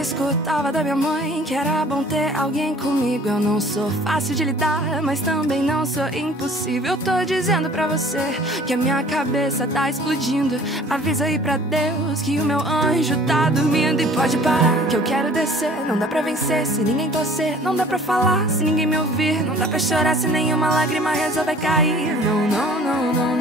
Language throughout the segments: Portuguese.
escutava da minha mãe que era bom ter alguém comigo. Eu não sou fácil de lidar, mas também não sou impossível. Eu tô dizendo pra você que a minha cabeça tá explodindo. Avisa aí pra Deus que o meu anjo tá dormindo. E pode parar, que eu quero descer. Não dá pra vencer se ninguém torcer. Não dá pra falar se ninguém me ouvir. Não dá pra chorar se nenhuma lágrima resolver cair. Não, não, não, não.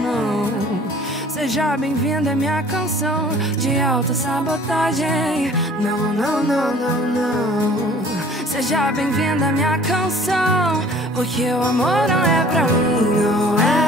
Seja bem-vinda à minha canção de autossabotagem. Não, não, não, não, não. Seja bem-vinda à minha canção. Porque o amor não é pra mim, não é.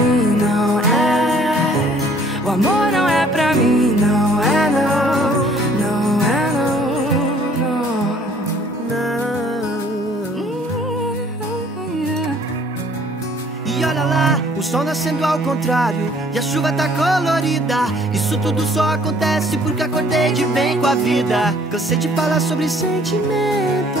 O sol nascendo ao contrário E a chuva tá colorida. Isso tudo só acontece porque acordei de bem com a vida. Cansei de falar sobre sentimento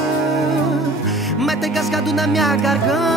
Mas tá engasgado na minha garganta.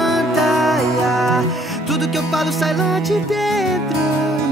Tudo que eu falo sai lá de dentro.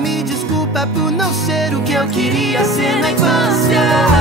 Me desculpa por não ser o que eu queria ser na infância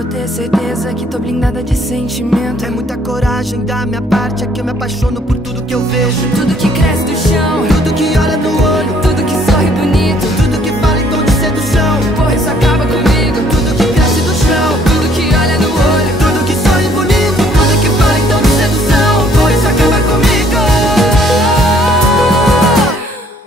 eu ter certeza que tô blindada de sentimento. É muita coragem da minha parte É que eu me apaixono por tudo que eu vejo Tudo que cresce do chão, Tudo que olha no olho tudo que sorri bonito. Tudo que fala em tom de sedução Porra, isso acaba comigo. Tudo que cresce do chão Tudo que olha no olho. Tudo que sorri bonito Tudo que fala em tom de sedução Por isso acaba comigo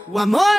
O amor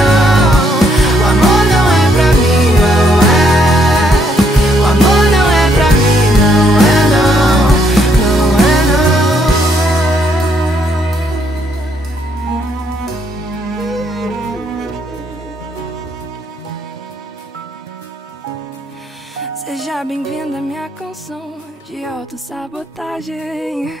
Seja bem-vinda à minha canção de autossabotagem.